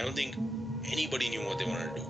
I don't think anybody knew what they wanted to do.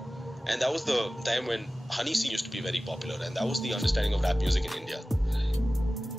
And that was the time when Honey Singh used to be very popular, and that was the understanding of rap music in India.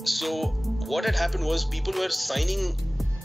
So what had happened was people were signing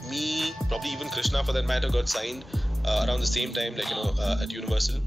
me, probably even Krsna for that matter, got signed uh, around the same time, like you know, uh, at Universal.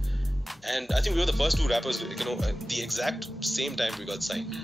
And I think we were the first two rappers, you know, at the exact same time we got signed.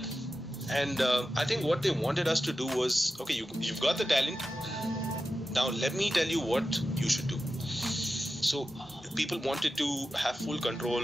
And uh, I think what they wanted us to do was, okay, you you've got the talent. Now let me tell you what you should do. So people wanted to have full control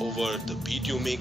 over the beat you make,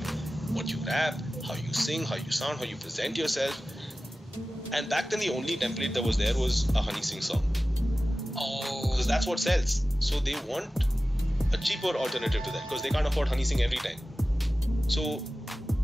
what you rap, how you sing, how you sound, how you present yourself. And back then, the only template that was there was a Honey Singh song Oh. because that's what sells. So they want a cheaper alternative to that because they can't afford Honey Singh every time. So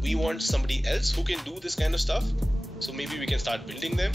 we want somebody else who can do this kind of stuff. So maybe we can start building them.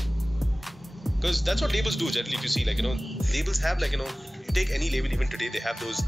Because that's what labels do generally. If you see, like you know, labels have like you know, you take any label even today, they have those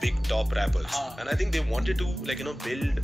big top rappers, Ah. and I think they wanted to like you know build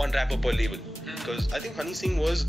one rapper per label. Hmm. Because I think Honey Singh was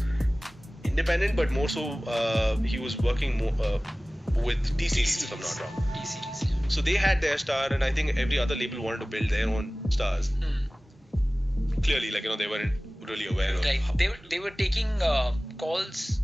independent, but more so uh, he was working more uh, with T series, if I'm not wrong. DC. So they had their star, and I think every other label wanted to build their own stars. Hmm. Clearly, like you know, they weren't really aware of. Right. how- They were they were taking uh, calls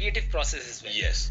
creative process as well. Yes.